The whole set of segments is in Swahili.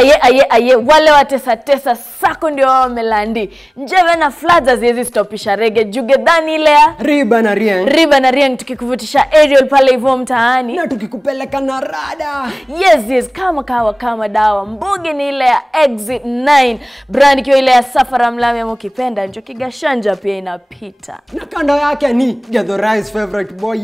aye aye aye wale watesa tesa sako ndio wao wamelandi. Njeve na floods haziwezi stopisha rege. Jugedhani ile ya? Riba na rien riba na riang tukikuvutisha aerial pale hivyo mtaani. Na tukikupeleka na rada. Yes yes kama kawa kama dawa. Mbugi ni ile ya exit 9 brand ikiwa ile ya safara mlami ama ukipenda njoki gashanja pia inapita. Na kando yake ni Gedhorais favorite boy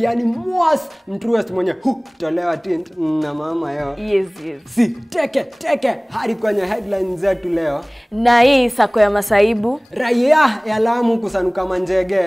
yani mwas mtruest mwenye hutolewa tint. Na mama yo. Yes yes. Si teke teke hadi kwenye headline zetu leo. Na hii sako ya masaibu. Raia ya Lamu kusanuka manjege.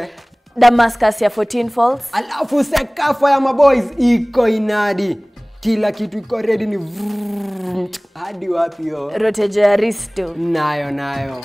Damascus ya 14 falls. Alafu sekafa ya maboys iko inadi. Kila kitu iko ready ni hadi wapi yo? Rotejo ya risto. Nayo nayo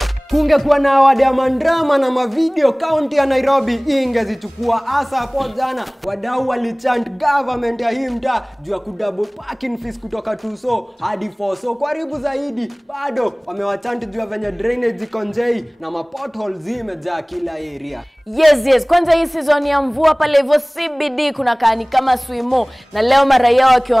kungekuwa na wadamandrama na mavideo kaunti ya nairobi ingezichukua hasa hapo jana. Wadau walichant government ya hii mtaa juu ya kudouble parking fees kutoka tuso hadi foso karibu zaidi. Bado wamewachant juu ya venye drainage konjei na mapothole zimejaa kila area yes yes. Kwanza hii season ya mvua pale hivyo cbd kuna kaani kama swimo na leo maraia wakiwa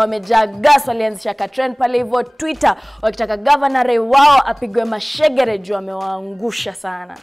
wamejaa gas walianzisha katrend pale hivyo twitter wakitaka gavana wao apigwe mashegere juu amewaangusha sana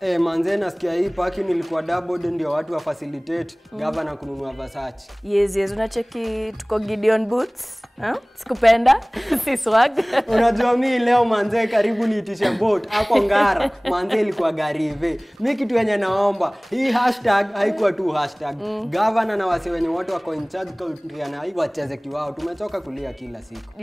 Eh, manze nasikia hii paki nilikuwa doubled ndio watu wa facilitate mm. governor kununua Versace. yes yes unacheki tuko gideon boots huh? sikupenda si swag Unajua mi leo manze karibu niitishe boat hapo Ngara. Manze ilikuwa garive. Mi kitu yenye naomba hii hashtag haikuwa tu hashtag. Mm. Governor na wase wenye wote wako in charge country na hii wacheze kiwao. Tumechoka kulia kila siku.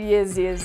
yes yes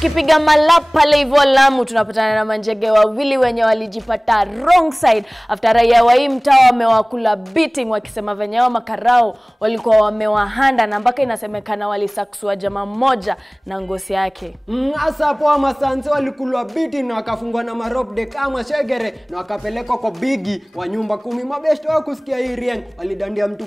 tukipiga malap pale hivyo Lamu tunapatana na manjege wawili wenye walijipata wrong side after raia wa hii mtaa wamewakula beating wakisema venye hao makarao walikuwa wamewahanda na mpaka inasemekana walisaksua jamaa mmoja na ngosi yake. Mm, Hasa hapo masanse walikulwa beating na wakafungwa na maropde kama shegere na wakapelekwa kwa bigi wa nyumba kumi. Mabeshto wao kusikia hii rieng walidandia mtu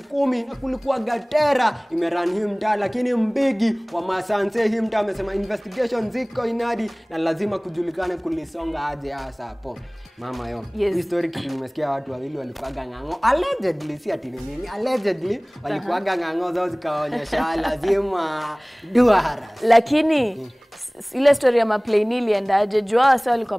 kumi na kulikuwa gatera imeran hii mtaa, lakini mbigi wa masanse hii mtaa amesema investigation ziko inadi na lazima kujulikane kulisonga aje hasa hapo mama yo Yes. hii story kitu nimesikia watu wawili walikuaga ng'ang'o allegedly si ati ni mimi allegedly walikuaga ng'ang'o zao zikaonyesha lazima duara Lakini s- ile story ya maplaini iliendaje? Juu hao wase walikuwa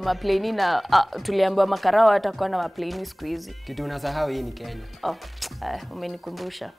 maplaini na uh, tuliambiwa makarao watakuwa na maplaini siku hizi. kitu unasahau hii ni Kenya. Oh, uh, umenikumbusha.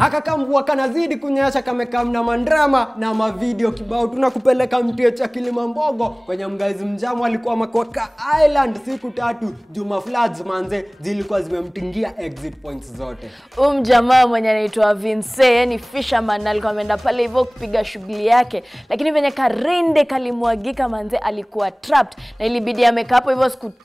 Haka kamvua kanazidi kunyesha kamekamna mandrama na mavideo kibao tunakupeleka mtie cha Kilimambogo kwenye mgazi mjamu alikuwa Makoka Island siku tatu Juma floods manze zilikuwa zimemtingia exit points zote. Huyu mjamaa mwenye anaitwa Vince, yani fisherman, alikuwa ameenda pale hivyo kupiga shughuli yake, lakini venye karinde kalimwagika manze, alikuwa trapped na ilibidi amekaa hapo hivyo siku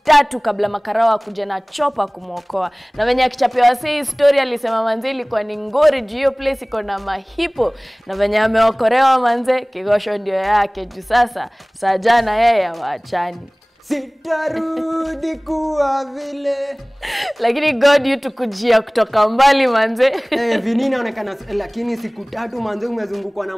tatu kabla makarao akuja na chopa kumwokoa. Na venye akichapia wasi hii story, alisema manze ilikuwa ni ngori juu hiyo place iko na mahipo, na venye ameokorewa manze, kigosho ndio yake juu sasa saa jana yeye awaachani Sitarudi kuwa vile. lakini God tukujia kutoka mbali manze Eh, vini inaonekana lakini siku tatu manze umezungukwa na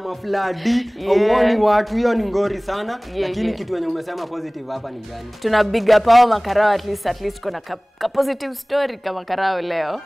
mafladi Yeah. auoni watu, hiyo ni ngori sana Yeah, lakini yeah. kitu wenye umesema positive hapa ni gani? tuna big up hao makarao at least at least kuna ka, ka positive story kama karao leo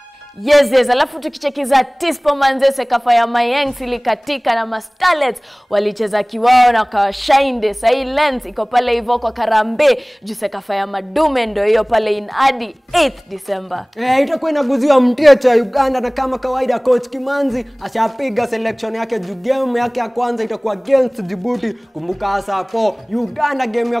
yes yes alafu tukichekiza tispo manze sekafa ya mayangs ilikatika na mastarlets walicheza kiwao na kawashainde Sahi lens iko pale hivyo kwa karambe juu sekafa ya madume ndio hiyo pale in adi 8th december Eh, itakuwa inaguziwa mtie cha Uganda na kama kawaida coach Kimanzi ashapiga selection yake juu game yake ya kwanza itakuwa against Djibouti. Kumbuka hasa hapo Uganda game ya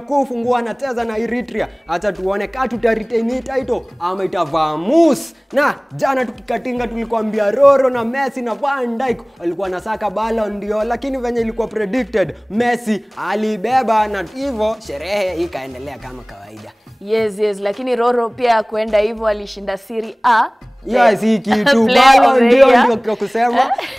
kufungua anacheza na Eritrea. Acha tuone kama tutaretain retain title ama itavamus. Na jana tukikatinga tulikwambia Roro na Messi na Van Dijk walikuwa nasaka Ballon d'Or, lakini venye ilikuwa predicted Messi alibeba na hivyo sherehe ikaendelea kama kawaida. yes yes lakini roro pia kuenda hivyo alishinda siri a Yes, hii kitu Ballon d'Or balo ndio ndio kusema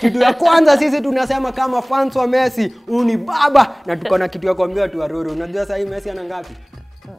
kitu ya kwanza sisi tunasema kama fans wa Messi uni baba na tuko na kitu ya kuambia tu wa Roro. Unajua sasa hii Messi ana ngapi?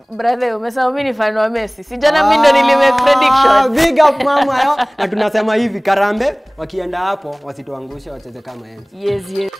Brother umesema mimi ni fan wa Messi si jana mimi ndo nilimake Ah, prediction Big up mama yo. Na tunasema hivi Karambe wakienda hapo wasituangushe wacheze kama enzi. yes yes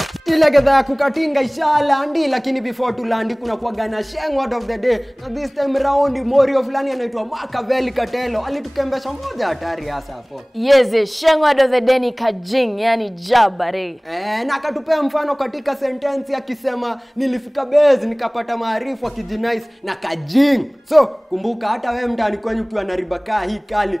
ile gedha kukatinga ishalandi lakini before tulandi kuna kuwaga na sheng word of the day. Na this time round morio fulani anaitwa makaveli katelo alitukembesha moja hatari hasa hapo yes sheng word of the day ni kajing, yani jabare. Eh, na akatupea mfano katika sentensi akisema nilifika base nikapata maarifu akijinais na kajing. So kumbuka hata wewe mtaani kwenye ukiwa na riba kaa hii kali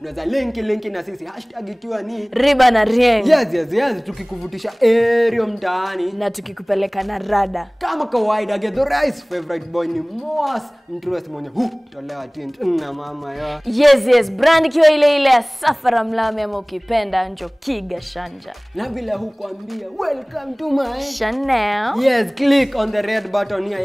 unaweza linki linki na sisi. Hashtag ikiwa ni Riba na rieng. yes yes yes tukikuvutisha erio mtaani Na tukikupeleka na rada. kama kawaida Gedho Rice favorite boy ni Moas. Mtruest mwenye hu tolewa tint. Na mama yo. Yes, yes, brand ikiwa ile ile ya Safara Mlame ama ukipenda Njokiga Shanja. na bila hukwambia welcome to my Chanel. yes click on the red button here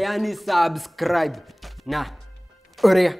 yani subscribe. Na orea.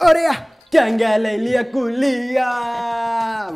Orea kengele iliyekulia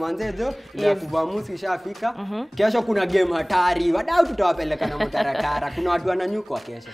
manzejo ile Yes. kuvamusi ishafika. Kesho kuna game hatari. Wadau tutawapeleka na mutaratara kuna watu wananyukwa kesho